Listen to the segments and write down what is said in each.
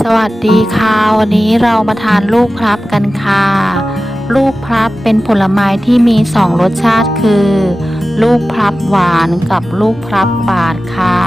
สวัสดีค่ะวันนี้เรามาทานลูกพลับกันค่ะ ลูกพลับเป็นผลไม้ที่มีสองรสชาติคือ ลูกพลับหวานกับลูกพลับฝาดค่ะ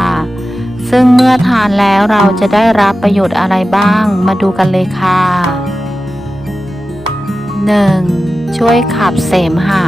ซึ่งเมื่อทานแล้วเราจะได้รับประโยชน์อะไรบ้างมาดูกันเลยค่ะ 1. ช่วยขับเสมหะ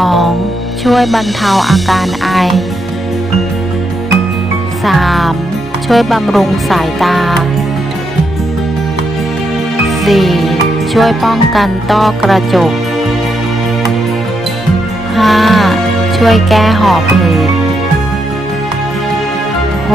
2. ช่วยบรรเทาอาการไอ 3. ช่วยบำรุงสายตา 4. ช่วยป้องกันต้อกระจก 5. ช่วยแก้หอบหืด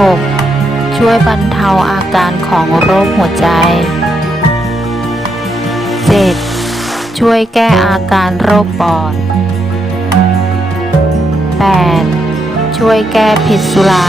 6. ช่วยบรรเทาอาการของโรคหัวใจ 7. ช่วยแก้อาการโรคปอด 8. ช่วยแก้พิษสุรา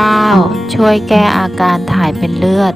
9. ช่วยแก้อาการถ่ายเป็นเลือด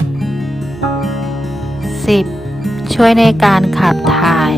10. ช่วยในการขับถ่าย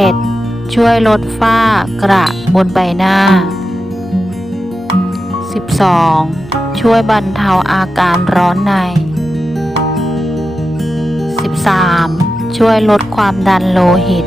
11. ช่วยลดฝ้ากระบนใบหน้า 12. ช่วยบรรเทาอาการร้อนใน 13. ช่วยลดความดันโลหิต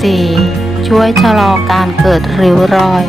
14. ช่วยชะลอการเกิดริ้วรอย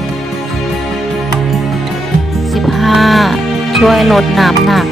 15. ช่วยลดน้ำหนัก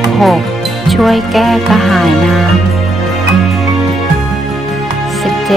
16. ช่วยแก้กระหายน้ำ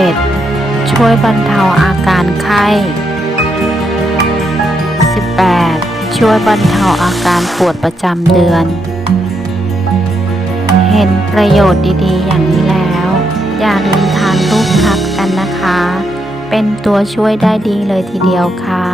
17. ช่วยบรรเทาอาการไข้ 18. ช่วยบรรเทาอาการปวดประจำเดือน เห็นประโยชน์ดีๆ อย่างนี้แล้ว อย่าลืม เป็นตัวช่วยได้ดีเลยทีเดียวค่ะ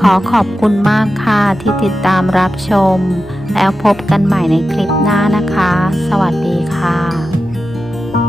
ขอขอบคุณมากค่ะที่ติดตามรับชม แล้วพบกันใหม่ในคลิปหน้านะคะ สวัสดีค่ะ